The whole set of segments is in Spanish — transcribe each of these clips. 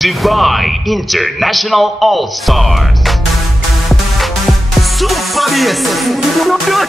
Dubai International All Stars.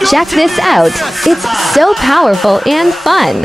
Check this out. It's so powerful and fun.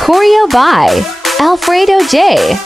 Choreo by Alfredo J.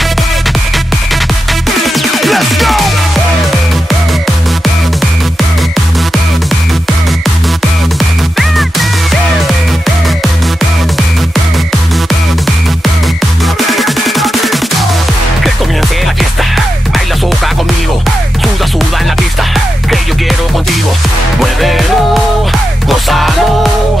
Muévelo, gózalo,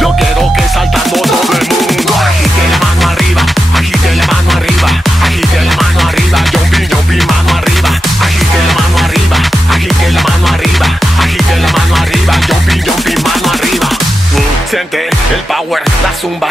yo quiero que saltando todo el mundo. Agite la mano arriba, agite la mano arriba, agite la mano arriba, jumping, jumping, mano arriba, agite la mano arriba, agite la mano arriba, agite la mano arriba, jumping, jumping, mano arriba. Mm, Siente el power, la zumba.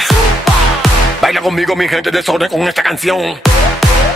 Baila conmigo mi gente de sobre con esta canción.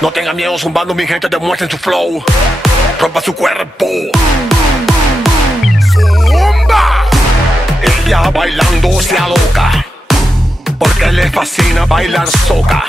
No tenga miedo zumbando mi gente, demuestren su flow. Rompa su cuerpo. Fascina bailar soca.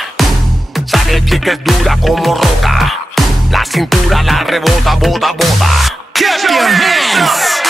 Sabe bien que es dura como roca. La cintura la rebota, bota, bota. Clap your hands.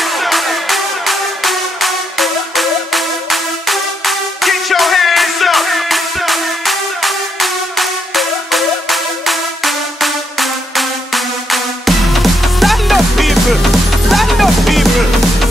Stand up, people. Stand up, people.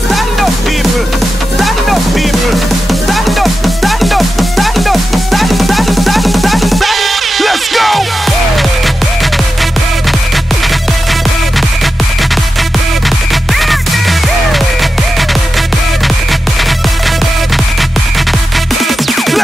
Stand up, people.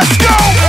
Let's go!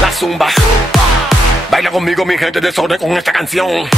La zumba. Baila conmigo mi gente de sobre con esta canción.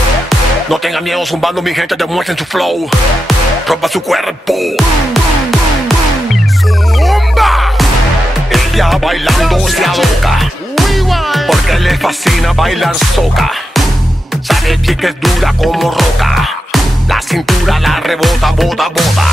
No tenga miedo zumbando mi gente, demuestren su flow. Rompa su cuerpo. Zumba. Ella bailando se aloca. Porque le fascina bailar soca. Sabe bien que es dura como roca. La cintura la rebota, bota, bota.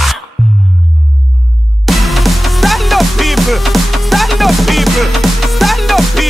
Stand up, people.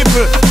People.